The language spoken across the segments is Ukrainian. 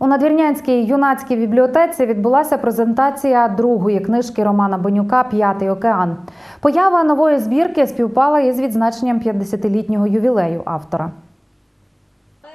У Надвірнянській юнацькій бібліотеці відбулася презентація другої книжки Романа Бонюка П'ятий океан. Поява нової збірки співпала із відзначенням 50-літнього ювілею автора.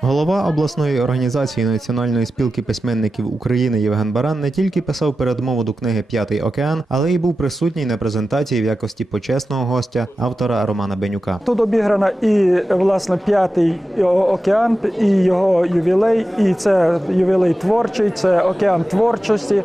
Голова обласної організації Національної спілки письменників України Євген Баран не тільки писав передмову до книги П'ятий океан, але й був присутній на презентації в якості почесного гостя автора Романа Бенюка. Тут обіграна і власне п'ятий океан, і його ювілей, і це ювілей творчий, це океан творчості.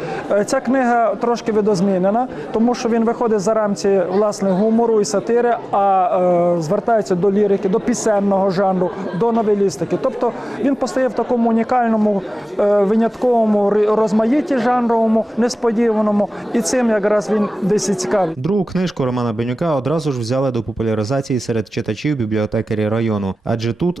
Е, Ця книга трошки видозмінена, тому що він виходить за рамці власне гумору і сатири, а е, звертається до лірики, до пісенного жанру, до новелістики. Тобто він постає в такому унікальному, е, винятковому ри- розмаїтті жанровому, несподіваному, і цим якраз він десь і цікавий. Другу книжку Романа Бенюка одразу ж взяли до популяризації серед читачів бібліотекарі району, адже тут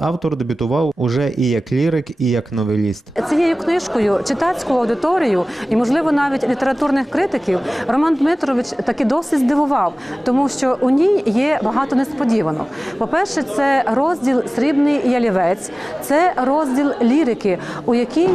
автор дебютував уже і як лірик, і як новеліст. Цією книжкою читацьку аудиторію і, можливо, навіть літературних критиків Роман Дмитрович таки досить здивував, тому що у ній є багато несподіванок. По-перше, це розділ Срібний ялівець, це розділ лірики, у якій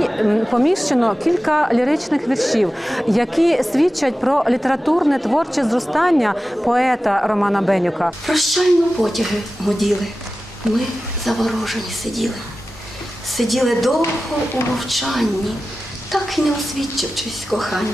поміщено кілька ліричних віршів, які свідчать про літературне творче зростання поета Романа Бенюка. Прощально потяги гуділи. Ми заворожені сиділи. Сиділи довго у мовчанні, так і не освідчившись кохання.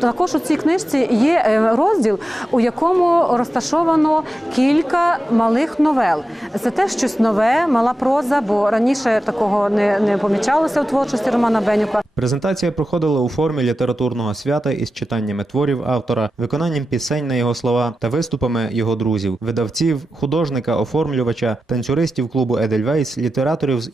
Також у цій книжці є е, розділ, у якому розташовано кілька малих новел. Це теж щось нове, мала проза, бо раніше такого не, не помічалося у творчості Романа Бенюка. Презентація проходила у формі літературного свята із читаннями творів автора, виконанням пісень на його слова та виступами його друзів, видавців, художника, оформлювача, танцюристів клубу Едельвейс, літераторів з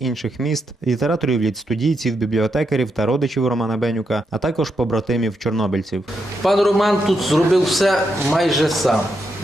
інших міст, літераторів літстудійців, бібліотекарів та родичів Романа Бенюка, а також побратимів чорнобильців. Пан Роман тут зробив все майже сам.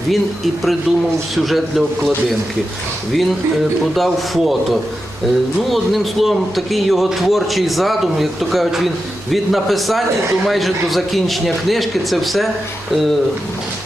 Він і придумав сюжет для обкладинки, він е, подав фото. Е, Ну, одним словом, такий його творчий задум, як то кажуть, він від написання до майже до закінчення книжки, це все е,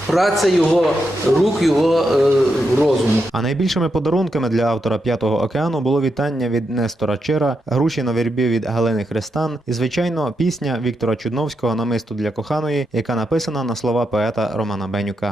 праця його рук, його е, розуму. А найбільшими подарунками для автора п'ятого океану було вітання від Нестора Чера, груші на вірбі від Галини Христан і, звичайно, пісня Віктора Чудновського Намисто для коханої, яка написана на слова поета Романа Бенюка.